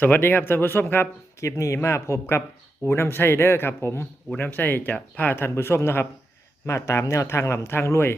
สวัสดีครับท่านผู้ชมครับคลิปนี้มาพบกับอูน้ำชัยเด้อครับผมอูน้ำชัยจะพาท่านผู้ชมนะครับ มาตามแนวทางลำทางรวย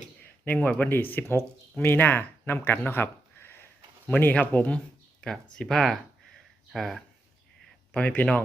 ในงวดวันที่16 มีนาน้ำกันนะครับเมื้อนี้ครับผมกับสิพาอ่าพ่อแม่พี่น้อง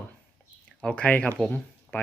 เอาไข่ครับผมไป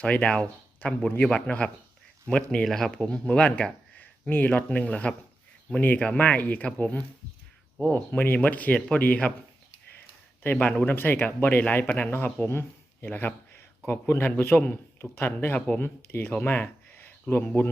ซอยดาวทำบุญยุวัดเนะครับเมดนี้แหละครับ ผมมื้อวานกะมีรถหนึ่งแหละครับเมื้อนี้ก็มาอีกครับผม โอ้เมื้อนี้เมดเขตพอดีครับ ไทยบานอุน้ำใส่กับบ่ได้หลายปานนั้นเนาะครับผมนี่แหละครับ ขอบคุณท่านผู้ชมทุกท่านด้วยครับผมที่เขามารวมบุญ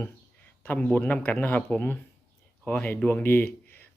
ทำบุญนํกันนะครับผม ขอให้ดวงดี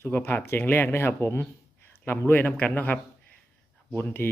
สุขภาพแข็งแรงด้วยครับผมร่ำรวยนํกันนะครับ บุญที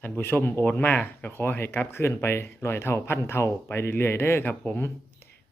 ท่านผู้ชมโอนมาก็ขอให้กลับขึ้นไปร้อยเท่าพันเท่าไปเรื่อยๆเด้อครับผม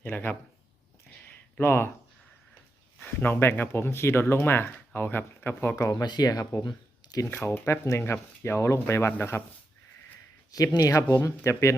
นี่แหละครับรอน้องแบ่งครับผมขี่รถลงมาเอาครับกับพอเก่ามาเชียร์ครับผม กินเขาแป๊บหนึ่งครับ เดี๋ยวลงไปวัดแล้วครับ คลิปนี้ครับผมจะเป็น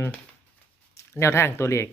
แนวทางตัวเลข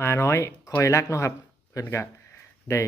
มาน้อยคอยรักเนาะครับ เพื่อนกะได้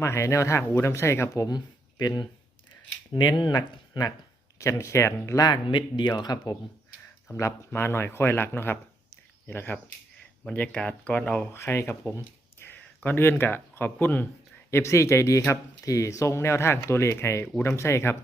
มาให้แนวทางอูน้ำใช่ครับ ผมเป็นเน้นหนักหนักแขนแขนล่างเม็ดเดียวครับ ผมสำหรับมาหน่อยค่อยรักเนาะครับนี่แหละครับ บรรยากาศก่อนเอาไข่ครับผมก่อนอื่นกะขอบคุณ FC ใจดีครับ ที่ส่งแนวทางตัวเลขให้อูน้ำใช่ครับ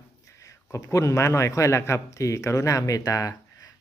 ขอบคุณมาหน่อยค่อยละครับ ที่กรุณาเมตตา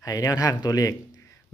ให้แนวทางตัวเลข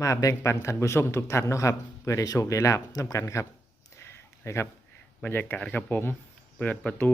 มาแบ่งปันท่านผู้ชมทุกท่านเนาะครับเพื่อได้โชคได้ลาบน้กันครับนะครับ บรรยากาศครับผมเปิดประตู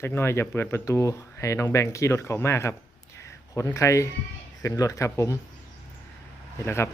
จักหน้อยจะเปิดประตูให้น้องแบงค์ขี่รถเขามาครับขนใครขึ้นรถครับผมนี่แหละครับ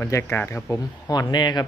บรรยากาศครับผมห่อนแน่ครับ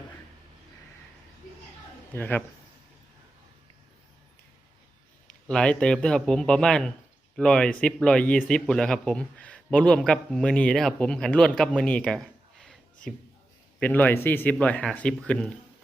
นี่แหละครับ หลายเติบด้วยครับผมประมาณ ร้อยสิบร้อยยี่สิบปุ่นแล้วครับ ผมบ่รวมกับมือนีได้ครับ ผมหันร่วนกับมือนีกะสิบเป็นร้อยสี่สิบร้อยห้าสิบขึ้น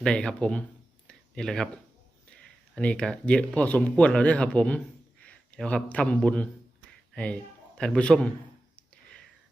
ได้ครับ ผมนี่แหละครับ อันนี้ก็เยอะพอสมควรแล้วด้วยครับ ผมเดี๋ยวครับทำบุญให้ท่านผู้ชม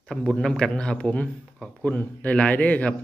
ทำบุญน้กันนะครับ ผมขอบคุณหลายๆเด้อครับ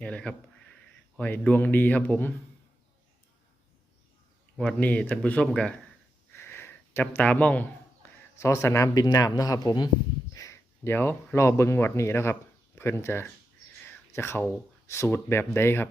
นี่แหละครับขอให้ดวงดีครับ ผมวันนี้ท่านผู้ชมกะจับตามอง ซอสนามบินน้ำนะครับ ผม เดี๋ยวรอเบิงงวดนี้นะครับ เพิ่นจะจะเข้าสูตรแบบใดครับ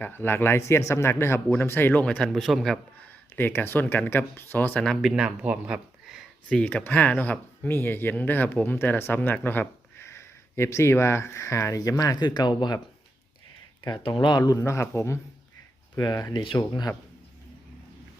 กะหลากหลายเสี้ยนสำนักด้วยครับอูน้ำใช้ลงให้ท่านผู้ชมครับเลขกะส้นกันกับซอสนามบินน้ำพร้อมครับสี่กับห้านะครับมีเห็นด้วยครับ ผมแต่ละสำนักนะครับเอฟซีว่าหานี่จะมากคือเก่าบ่ครับกะต้องรอรุ่นเนาะครับ ผมเพื่อได้โชคนะครับ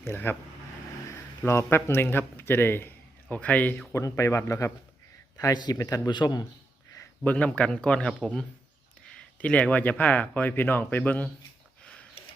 นี่แหละครับ รอแป๊บหนึ่งครับจะได้ เอาใครค้นไปวัดแล้วครับถ่ายคลิปให้ท่านผู้ชม เบิ้งน้ำกันก้อนครับผม ที่แรกว่าจะพาพ่อพี่น้องไปเบิ้ง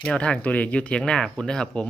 แนวทางตัวเลขอยู่เถียงหน้าคุณนะครับผม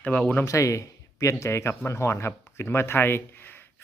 แต่ว่าอูน้ำใส่เปลี่ยนใจครับมันห่อนครับขึ้นมาไทย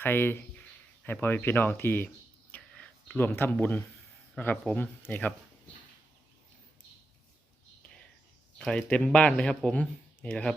ใครให้พ่อพี่น้องที่รวมทำบุญนะครับผมนี่ครับใครเต็มบ้านเลยครับผมนี่แหละครับ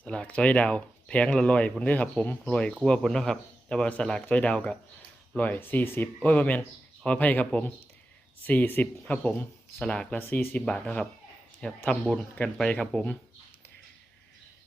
สลากจ้อยดาว แพงละร้อยพุ่นเด้อครับผมร้อยกว่าพุ่นเนาะครับแต่ว่าสลากจ้อยดาวกับร้อยสี่สิบโอ้ยประมาณขออภัยครับผมสี่สิบครับผมสลากละสี่สิบบาทนะครับครับทำบุญกันไปครับผม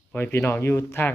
พอยพี่น้องอยู่ทาง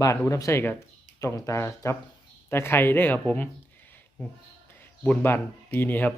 บ้านอูน้ำใส่กับจ้องตาจับแต่ไข่ได้ครับผม บุญบานปีนี้ครับ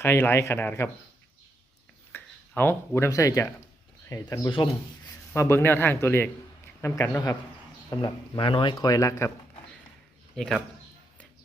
ไข่หลายขนาดครับ เอาอูน้ำใส่จะให้ท่านผู้ชมมาเบิ่งแนวทางตัวเลข น้ำกันเนาะครับสำหรับหมาน้อยคอยรักครับนี่ครับ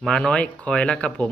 หมาน้อยคอยรักครับผม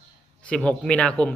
16 มีนาคม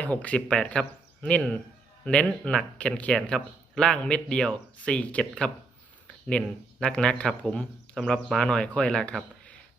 2568 ครับเน้นเน้นหนักแขนแขนครับล่างเม็ดเดียว 47 ครับ เน้นนักนักครับผมสำหรับหมาน้อยคอยรักครับ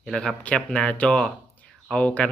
นี่แหละครับแคปหน้าจอเอากัน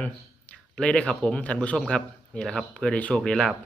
เลยได้ครับผมท่านผู้ชมครับนี่แหละครับเพื่อได้โชคได้ลาบ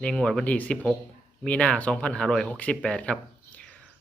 ในงวดวันที่ 16 มีนา 2568 ครับ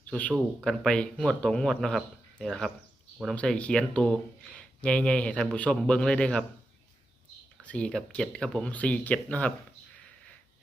สู้ๆกันไปงวดต่องวดนะครับนี่แหละครับหัวน้ำใสเขียนตัวใหญ่ๆให้ท่านผู้ชมเบิ้งเลยได้ครับสี่กับเจ็ดครับผมสี่เจ็ดนะครับ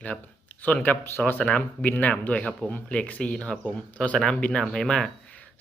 นะครับส่วนกับสอสนามบินน้ำด้วยครับผมเลขซีนะครับผมสอสนามบินน้ำให้มา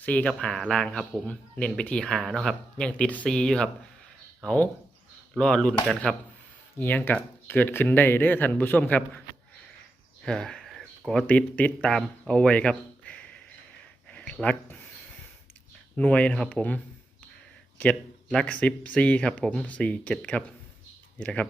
ซีกับหาลางครับ ผมเน้นไปที่หาเนาะครับ ยังติดซีอยู่ครับ เอารอลุ่นกันครับยังกะเกิดขึ้นได้เด้อท่านผู้ชมครับอ่าก็ติดติดตามเอาไว้ครับ รักหน่วยนะครับผมเจ็ดลักสิบสี่ครับผมสี่เจ็ดครับนี่แหละครับ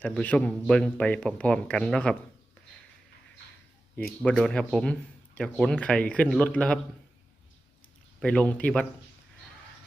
ท่านผู้ชมเบิ้งไปพร้อมๆกันนะครับ อีกบ่โดนครับผมจะขนไข่ขึ้นรถแล้วครับ ไปลงที่วัด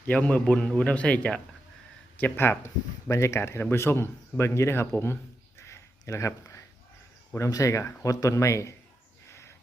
เดี๋ยวมือบุญอูน้ำใส่จะเก็บภาพบรรยากาศให้ท่านผู้ชมเบิ่งยี่เด้ครับผมนี่แหละครับอูน้ำใส่กะหดต้นไม้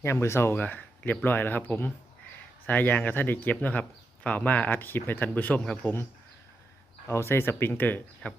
ย่ามมือเศร้ากะเรียบร้อยแล้วครับผม สายยางกับท่านได้เก็บนะครับฝ่ามาอัดคลิปให้ท่านผู้ชมครับผม เอาใส่สปริงเกอร์ครับ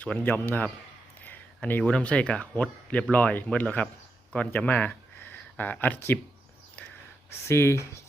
สวนยอมนะครับ อันนี้อูน้ำใส่กะหดเรียบร้อยหมดแล้วครับ ก่อนจะมาอ่าอัดคลิปซี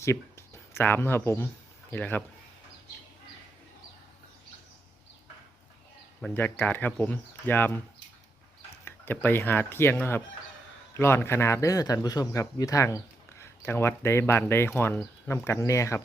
คลิปสามนะครับผม นี่แหละครับ บรรยากาศครับผมยามจะไปหาเที่ยงนะครับร้อนขนาดเด้อท่านผู้ชมครับอยู่ทาง จังหวัดใดบ้านใดหอนน้ำกันแน่ครับ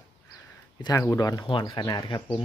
อยู่ทางอุดรหอนขนาดครับ ผม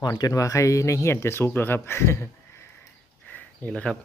หอนจนว่าใครในเฮียนจะสุกแล้วครับ นี่แหละครับ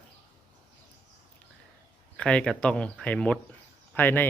ใครก็ต้องให้หมดภายใน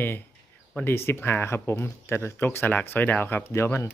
วันที่สิบหาครับ ผมจะจกสลากซอยดาวครับ เดี๋ยวมัน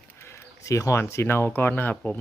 สีหอนสีเนาก้อนนะครับ ผม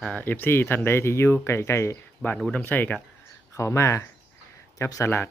อ่าเอฟซีท่านใดที่อยู่ใกล้ๆบ้านอูน้ำใส่กะเขามาจับสลาก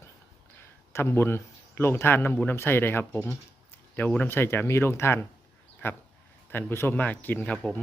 ทำบุญ โลงท่านน้ำบูน้ำใส่ได้ครับ ผม เดี๋ยวอูน้ำใส่จะมีโลงท่านครับท่านผู้ชมมากินครับ ผม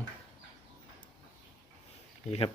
นี่ครับ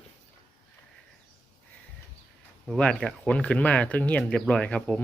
มือว่านกะขนขึ้นมาทั้งเฮียนเรียบร้อยครับ ผม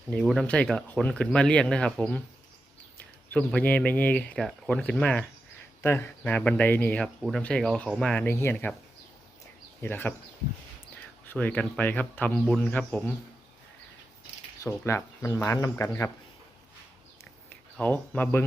อันนี่อูน้ำใส่กะขนขึ้นมาเลี้ยงนะครับ ผมซุ่มพะเยแม่เยกะขนขึ้นมาต่หนาบันไดนี่ครับอูน้ำเชกเอาเขามาในเฮียนครับ นี่แหละครับ ช่วยกันไปครับทำบุญครับผม โศกลาบมันหมานนำกันครับเขามาเบิง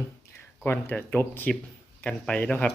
ก่อนจะจบคลิปกันไปแล้วครับ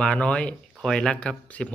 มาน้อยคอยรักครับ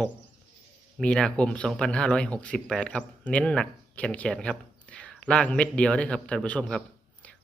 16 มีนาคม 2568 ครับ เน้นหนักแขนแขนครับ ล่างเม็ดเดียวได้ครับท่านผู้ชมครับ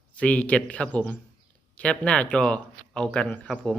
47 ครับผม แคปหน้าจอเอากันครับผม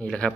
นี่แหละครับ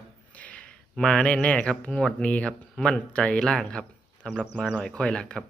มาแน่ ๆ ครับ งวดนี้ครับ มั่นใจล่างครับสำหรับมาหน่อยค่อยหลักครับ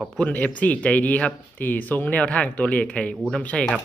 ขอบคุณ FC ใจดีครับ ที่ทรงแนวทางตัวเลขให้อูน้ำใช่ครับ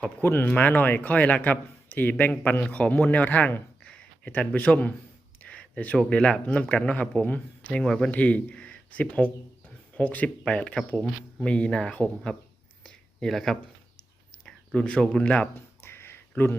ขอบคุณมาหน่อยค่อยหลักครับ ที่แบ่งปันข้อมูลแนวทาง ให้ท่านผู้ชมได้โชคได้ลาบน้ำกันเนาะครับผมในงวดวันที่ 16 68 ครับผมมีนาคมครับ นี่แหละครับรุ่นโชครุ่นลาบรุ่น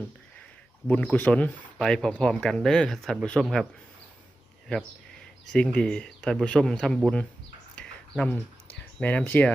บุญกุศลไปพร้อมๆกันเด้อท่านผู้ชมครับครับ สิ่งที่ท่านผู้ชมทำบุญนำ แม่น้ำเชี่ย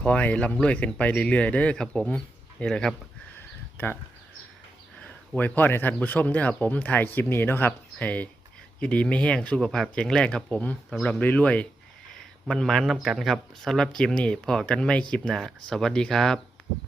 ขอให้ลำรวยขึ้นไปเรื่อยๆเด้อครับ ผมนี่เลยครับกะอวยพรให้ท่านผู้ชมด้อครับผมถ่ายคลิปนี้เนาะครับให้อยู่ดีไม่แห้งสุขภาพแข็งแรงครับ ผมลำลำรวยๆมันมันๆนำกันครับสำหรับคลิปนี้พอกันไม่คลิปหนาสวัสดีครับ